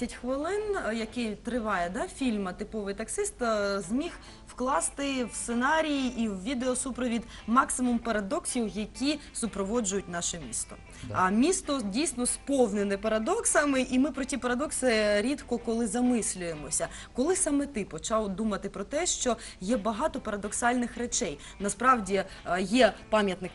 10 хвилин, який триває да, фільм «Типовий таксист, е, зміг вкласти в сценарій і в відеосупровід максимум парадоксів, які супроводжують наше місто. Да. А місто дійсно сповнене парадоксами, і ми про ті парадокси рідко коли замислюємося. Коли саме ти почав думати про те, що є багато парадоксальних речей? Насправді е, є пам'ятник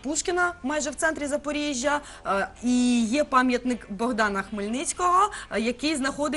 Пушкіна майже в центрі Запоріжжя, е, і є пам'ятник Богдана Хмельницького, який знаходиться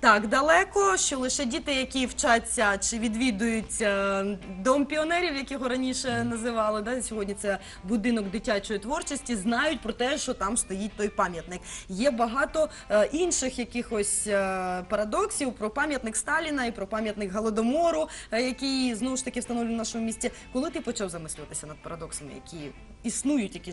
так далеко, що лише діти, які вчаться чи відвідують е, дом піонерів, як його раніше називали, да, сьогодні це будинок дитячої творчості, знають про те, що там стоїть той пам'ятник. Є багато е, інших якихось е, парадоксів про пам'ятник Сталіна і про пам'ятник Голодомору, е, який знову ж таки встановлений в нашому місті. Коли ти почав замислюватися над парадоксами, які існують, які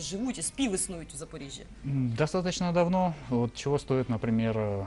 живуть і співіснують у Запоріжжі? Достаточно давно. Вот чего стоит, например, э,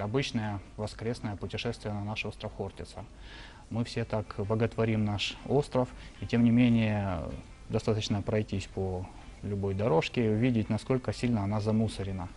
обычное воскресное путешествие на наш остров Хортица. Мы все так боготворим наш остров, и тем не менее достаточно пройтись по любой дорожке и увидеть, насколько сильно она замусорена.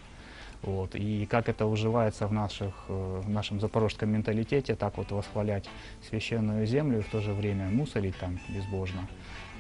Вот. И как это уживается в, наших, э, в нашем запорожском менталитете, так вот восхвалять священную землю и в то же время мусорить там безбожно.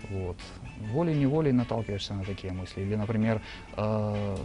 Вот. Волей-неволей наталкиваешься на такие мысли. Или, например, э,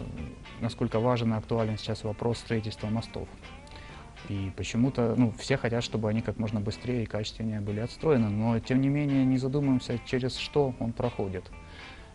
насколько важен и актуален сейчас вопрос строительства мостов. И почему-то ну, все хотят, чтобы они как можно быстрее и качественнее были отстроены, но тем не менее не задумываемся, через что он проходит.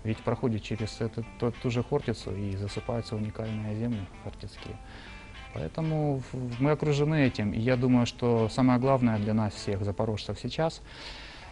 Ведь проходит через эту, ту, ту же Хортицу и засыпаются уникальные земли хортицкие. Поэтому мы окружены этим. И я думаю, что самое главное для нас всех, запорожцев сейчас,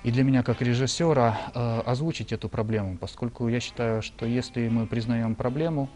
и для меня как режиссера, э, озвучить эту проблему, поскольку я считаю, что если мы признаем проблему,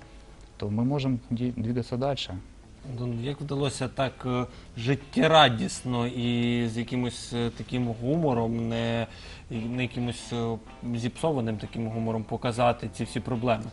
то мы можем ди- двигаться дальше. Дон, Як вдалося так е, життєрадісно і з якимось е, таким гумором, не, і не якимось е, зіпсованим таким гумором показати ці всі проблеми?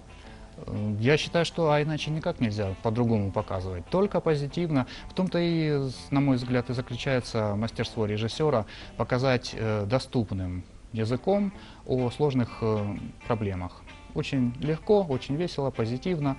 Э, Я считаю, что а иначе никак нельзя по-другому показывать. Только позитивно. В том-то и, на мой взгляд, и заключается мастерство режиссера показать э, доступным языком о сложных э, проблемах. Очень легко, очень весело, позитивно,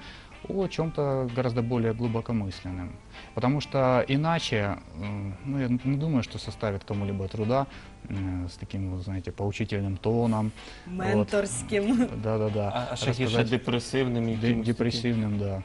о чем-то гораздо более глубокомысленным. Потому что иначе, э, ну, я не думаю, что составит кому-либо труда э, с таким, вот, знаете, поучительным тоном. Менторським. Да-да-да. А, а ще гірше рассказать- депресивним Де- якимось депрессивным, да.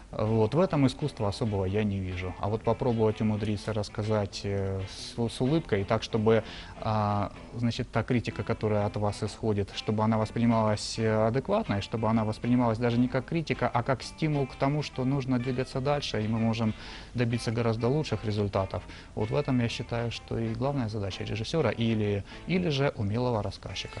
Вот, в этом искусства особого я не вижу. А вот попробовать умудриться рассказать э, с, с улыбкой, так, чтобы а, значит, та критика, которая от вас исходит, чтобы она воспринималась э, адекватно, и чтобы она воспринималась даже не как критика, а как стимул к тому, что нужно двигаться дальше, и мы можем добиться гораздо лучших результатов. Вот в этом я считаю, что и главная задача режиссера или, или же умелого рассказчика,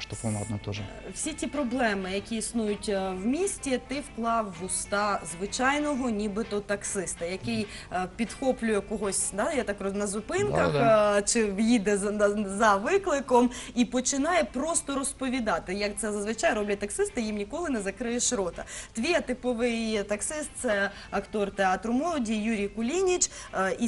что, по-моему, одно и то же. Всі ті проблеми, які існують е, в місті, ти вклав в уста звичайного, нібито таксиста, який е, підхоплює когось, да, я так розумію, на зупинках Да-да. е, чи їде за, на- за викликом і починає просто розповідати, як це зазвичай роблять таксисти, їм ніколи не закриєш рота. Твій типовий таксист це актор театру молоді Юрій Кулініч, е, і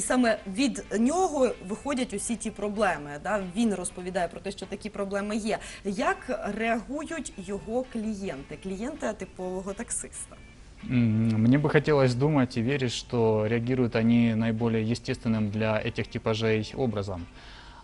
саме від нього виходять усі ті проблеми. Да? Він розповідає про те, що такі проблеми є. Як реагують його клієнти, клієнти типового таксиста? Мне бы хотелось думать и верить, что реагируют они наиболее естественным для этих типажей образом.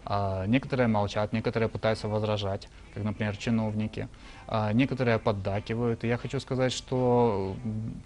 А, Некоторые молчат, некоторые пытаются возражать, как, например, чиновники. А, Некоторые поддакивают. И я хочу сказать, что,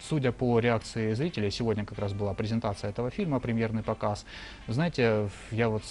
судя по реакции зрителей, сегодня как раз была презентация этого фильма, премьерный показ. Знаете, я вот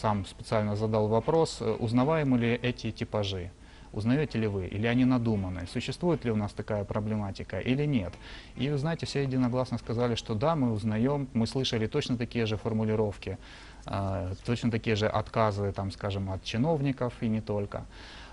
сам специально задал вопрос, э, узнаваемы ли эти типажи. Узнаете ли вы, или они надуманы? Существует ли у нас такая проблематика или нет? И вы знаете, все единогласно сказали, что да, мы узнаем, мы слышали точно такие же формулировки, а, точно такие же отказы, там, скажем, от чиновников и не только.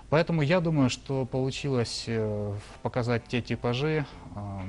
Поэтому я думаю, что получилось э, показать те типажи а,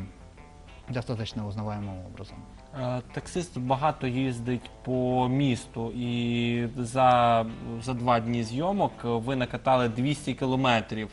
достаточно узнаваемым образом. Е, Таксист багато їздить по місту, і за, за два дні зйомок ви накатали 200 кілометрів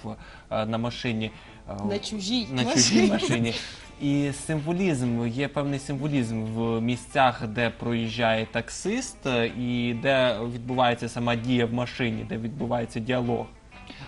е, на машині. е, На чужій на чужій машині. І символізм, є певний символізм в місцях, де проїжджає таксист, е, і де відбувається сама дія в машині, де відбувається діалог.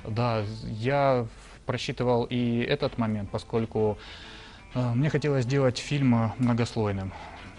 Да, з- я просчитывал и этот момент, поскольку э, мне хотелось сделать фильм э, многослойным.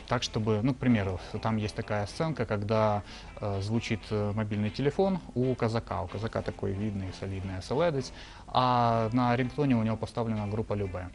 Так, чтобы, ну, к примеру, там есть такая сценка, когда э, звучит э, мобильный телефон у казака. У казака такой видный, солидный оселедец, а на рингтоне у него поставлена группа Любе.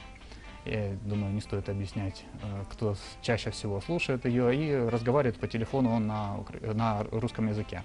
Я думаю, не стоит объяснять, э, кто чаще всего слушает ее и разговаривает по телефону он на, на русском языке.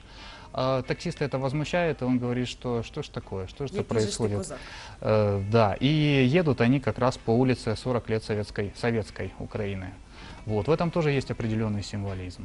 А Таксиста это возмущает, и он говорит, что что ж такое, что же это Який же происходит. Э, да, и едут они как раз по улице 40 лет советской, советской Украины. Вот, в этом тоже есть определенный символизм.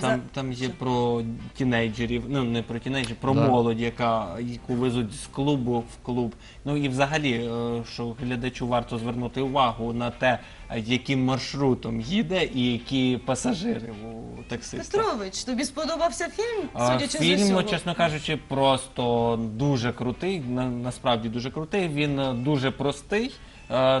Там, там є про тінейджерів, ну не про тінейджерів, про Да. молодь, яка яку везуть з клубу в клуб. Ну і взагалі, е, що глядачу варто звернути увагу на те, е, яким маршрутом їде і які пасажири у таксиста. Петрович, тобі сподобався фільм? А, Судячи з Фільм, усього? чесно кажучи, просто дуже крутий. На, насправді дуже крутий. Він е, дуже простий. Е,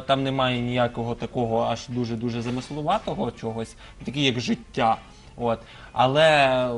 Там немає ніякого такого аж дуже дуже замислуватого чогось, такий як життя. От. Але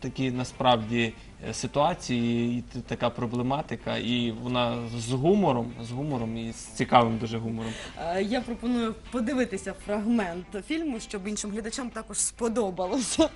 такі насправді ситуації, і така проблематика, і вона з гумором, з гумором і з цікавим дуже гумором. Е, Я пропоную подивитися фрагмент фільму, щоб іншим глядачам також сподобалося.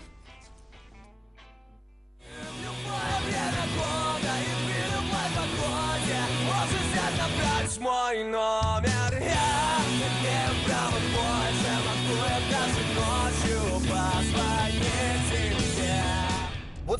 мой номер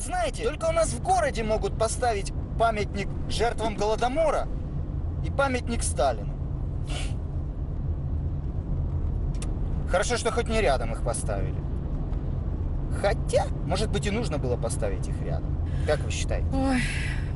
знаете, только у нас в городе могут поставить памятник жертвам Голодомора и памятник Сталину. Хорошо, что хоть не рядом их поставили. Хотя, может быть, и нужно было поставить их рядом. Как вы считаете? Ой,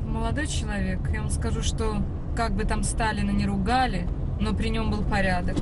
молодой человек, я вам скажу, что как бы там Сталина не ругали, но при нем был порядок.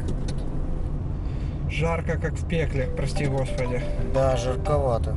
Жарко, как в пекле, прости господи. Да, жарковато.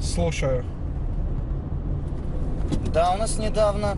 Слушаю. Да, у нас недавно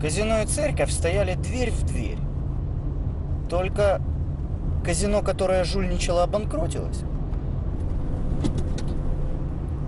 казино и церковь стояли дверь в дверь. Только казино, которое жульничало, обанкротилось.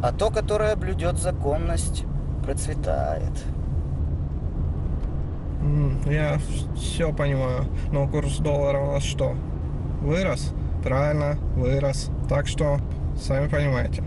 А то, которое блюдет законность, процветает. Я все понимаю. Но курс доллара у нас что? Вырос? Правильно, вырос. Так что, сами понимаете.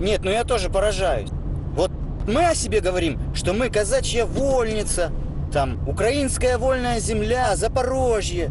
Нет, ну я тоже поражаюсь. Вот мы о себе говорим, что мы казачья вольница, там, украинская вольная земля, Запорожье.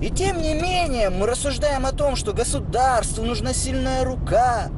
И тем не менее мы рассуждаем о том, что государству нужна сильная рука.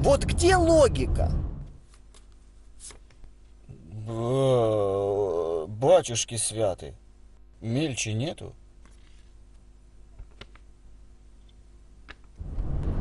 Вот где логика? Батюшки святы, мельче нету.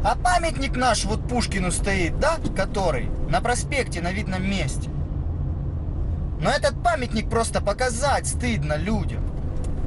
А памятник наш вот Пушкину стоит, да? Который на проспекте на видном месте. Но этот памятник просто показать стыдно людям.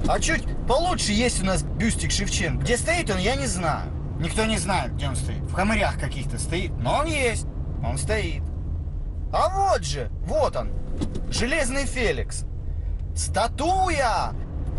А чуть получше есть у нас бюстик Шевченко. Где стоит он, я не знаю. Никто не знает, где он стоит. В хамырях каких-то стоит. Но он есть. Он стоит. А вот же, вот он. Железный Феликс. Статуя!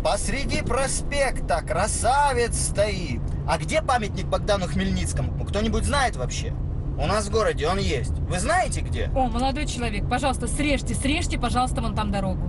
Посреди проспекта красавец стоит. А где памятник Богдану Хмельницкому? Кто-нибудь знает вообще? У нас в городе он есть. Вы знаете где? О, молодой человек, пожалуйста, срежьте, срежьте, пожалуйста, вон там дорогу.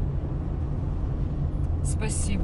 Спасибо.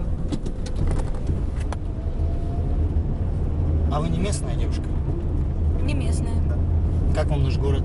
А вы не местная девушка? Не местная. Как вам наш город?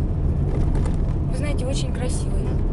Вы знаете, очень красивый.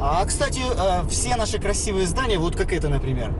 А, кстати, э, все наши красивые здания, вот как это, например,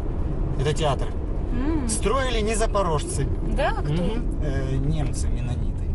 это театр, М, строили не запорожцы, Да, кто? Мгм. Э, немцы, менониты.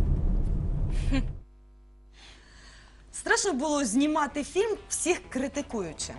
Страшно було знімати фільм всіх критикуючи.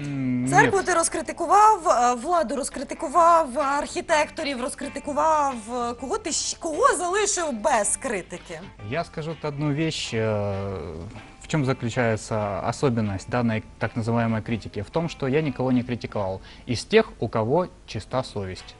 М, Церкву нет. ти розкритикував, е, владу розкритикував, архітекторів розкритикував. Е, Кого ти щ- кого залишив без критики? Я скажу одну вещь, э, в чем заключается особенность данной так называемой критики, в том, что я никого не критиковал из тех, у кого чиста совесть.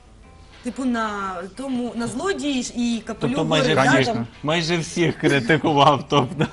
Типу на тому на злодії ж і капелюху Тобто майже, рядом. Конечно. майже всіх критикував. Тобто.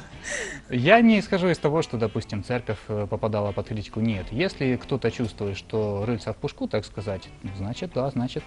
Я не исхожу из того, что, допустим, церковь э, попадала под критику. Нет. Если кто-то чувствует, что рыльца в пушку, так сказать, ну, значит, да, значит,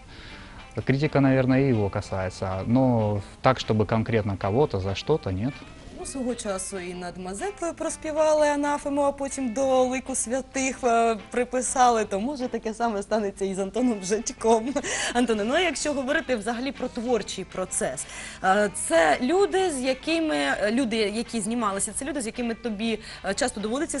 критика, наверное, и его касается. Но так, чтобы конкретно кого-то за что-то, нет. Ну, свого часу і над Мазепою проспівали анафему, а потім до лику святих е, приписали. То може таке саме станеться і з Антоном Жачком. Антоне, ну а якщо говорити взагалі про творчий процес, е, це люди, з якими е, люди, які знімалися, це люди, з якими тобі часто доводиться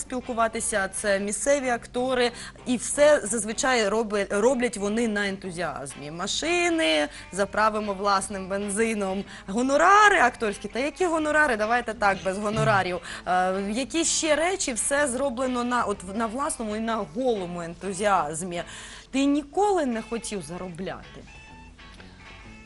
спілкуватися. Це місцеві актори, і все зазвичай роблять вони на ентузіазмі. Машини заправимо власним бензином, гонорари акторські. Та які гонорари? Давайте так, без гонорарів. Е, які ще речі, все зроблено на от на власному і на голому ентузіазмі. Ти ніколи не хотів заробляти.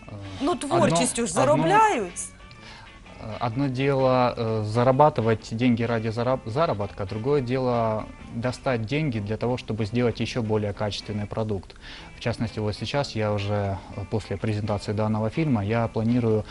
Э, Ну, творчістю ж одно- заробляють. Э, Одно дело э, зарабатывать деньги ради зараб- заработка, другое дело достать деньги для того, чтобы сделать еще более качественный продукт. В частности, вот сейчас я уже э, после презентации данного фильма, я планирую,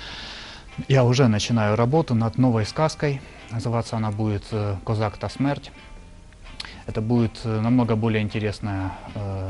я уже начинаю работу над новой сказкой. Называться она будет э, «Козак та смерть». Это будет э, намного более интересная э,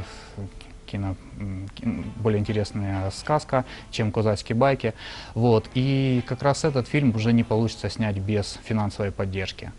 кино, м, кин- более интересная сказка, чем «Козацкие байки». Вот. И как раз этот фильм уже не получится снять без финансовой поддержки.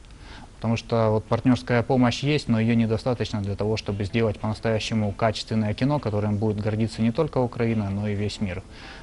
Потому что вот партнерская помощь есть, но ее недостаточно для того, чтобы сделать по-настоящему качественное кино, которым будет гордиться не только Украина, но и весь мир.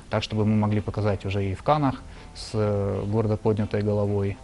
Так, чтобы мы могли показать уже и в Канах с э, гордо поднятой головой.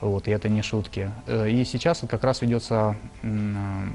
Вот, и это не шутки. Э, И сейчас вот как раз ведется м, э,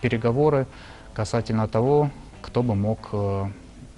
переговоры касательно того, кто бы мог э,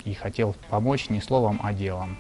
и хотел помочь не словом, а делом.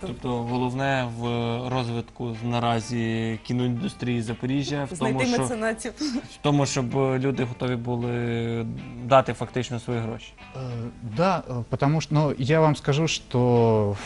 Тобто головне в розвитку наразі кіноіндустрії Запоріжжя в тому, Знайти що, меценатів. в тому, щоб люди готові були дати фактично свої гроші. Э, Да, э, потому что, ну, я вам скажу, что,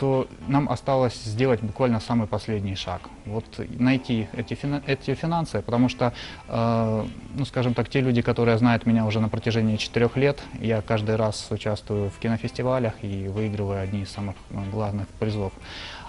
что нам осталось сделать буквально самый последний шаг. Вот найти эти, эти финансы, потому что, э, ну, скажем так, те люди, которые знают меня уже на протяжении четырех лет, я каждый раз участвую в кинофестивалях и выигрываю одни из самых ну, главных призов.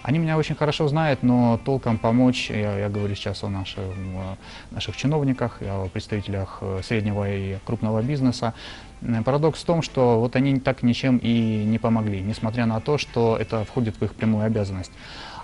Они меня очень хорошо знают, но толком помочь, я, я говорю сейчас о наших, э, наших чиновниках, о представителях э, среднего и крупного бизнеса. Парадокс в том, что вот они так ничем и не помогли, несмотря на то, что это входит в их прямую обязанность.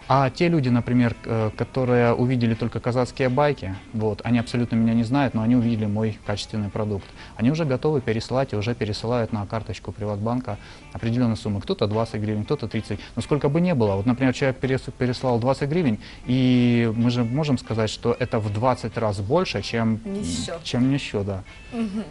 А те люди, например, э, которые увидели только казацкие байки, вот, они абсолютно меня не знают, но они увидели мой качественный продукт. Они уже готовы пересылать и уже пересылают на карточку Приватбанка определенные суммы. Кто-то 20 гривен, кто-то 30. Но сколько бы ни было, вот, например, человек перес- переслал 20 гривен, и мы же можем сказать, что это в 20 раз больше, чем, Ніщо. чем нищо, да. Мгм.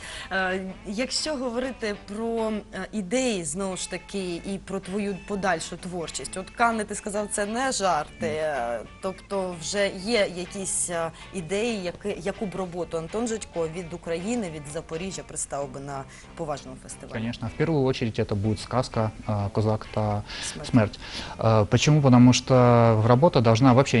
Е, Якщо говорити про е, ідеї, знову ж таки, і про твою подальшу творчість, от Канни, ти сказав, це не жарти. е, Тобто, вже є якісь е, ідеї, які, яку б роботу Антон Жичко від України, від Запоріжжя представив би на поважному фестивалі. Конечно, в первую очередь это будет сказка э, «Козак та Смерть. смерть». Э, Почему? Потому что работа должна, вообще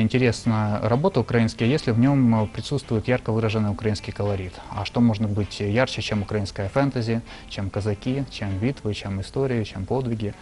интересна работа украинская, если в нем э, присутствует ярко выраженный украинский колорит. А что может быть ярче, чем украинская фэнтези, чем казаки, чем битвы, чем истории, чем подвиги?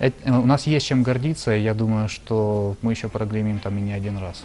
Эт- э, У нас есть чем гордиться, и я думаю, что мы еще прогремим там и не один раз.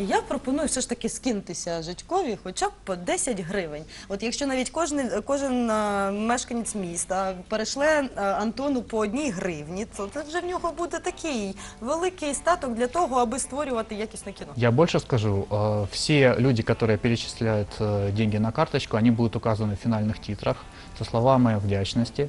І Я пропоную все ж таки скинутися Жичкові хоча б по 10 гривень. От якщо навіть кожен, кожен е, мешканець міста перешле е, Антону по одній гривні, то це вже в нього буде такий великий статок для того, аби створювати якісне кіно. Я больше скажу, э, все люди, которые перечисляют э, деньги на карточку, они будут указаны в финальных титрах со словами вдячности,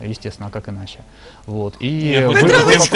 естественно, а как иначе. Вот. И Я вы- хочу вы- бути в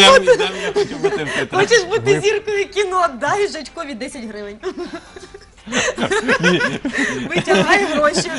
я хочу бути в. Хочеш бути зіркою кіно, дай Жичкові 10 гривень. Витягай гроші.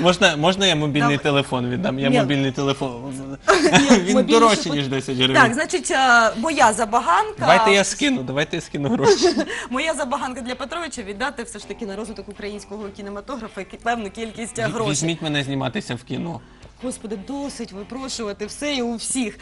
Можна, можна я мобільний Давай. телефон віддам? Я Ні. мобільний телефон. Ні, Він мобільніше дорожчий, хоч- ніж 10 гривень. Так, значить, е, моя забаганка. Давайте я скину, давайте я скину гроші. Моя забаганка для Петровича віддати все ж таки на розвиток українського кінематографа кі- певну кількість е, грошей. Візьміть мене зніматися в кіно. Господи, досить випрошувати все і у всіх.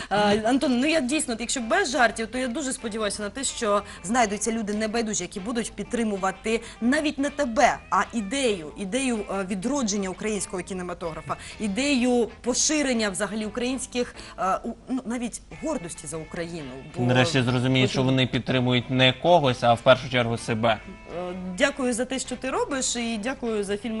Антон, ну я дійсно, якщо без жартів, то я дуже сподіваюся на те, що знайдуться люди небайдужі, які будуть підтримувати навіть не тебе, а ідею, ідею е, відродження українського кінематографа, ідею поширення взагалі українських е, у- ну, навіть гордості за Україну. Бо- Нарешті зрозуміють, що вони підтримують не когось, а в першу чергу себе. Е, Дякую за те, що ти робиш, і дякую за фільм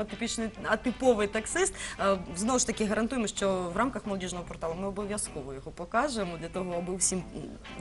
«Атипічний атиповий таксист. Е, Знову ж таки гарантую, анонсуємо, що в рамках молодіжного порталу ми обов'язково його покажемо для того, аби всім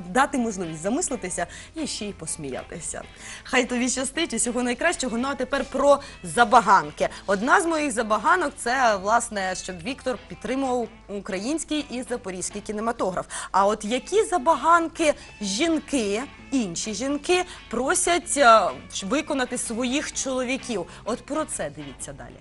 дати можливість замислитися і ще й посміятися. Хай тобі щастить, усього найкращого. Ну а тепер про забаганки. Одна з моїх забаганок це власне, щоб Віктор підтримував український і запорізький кінематограф. А от які забаганки жінки, інші жінки просять е, виконати своїх чоловіків? От про це дивіться далі.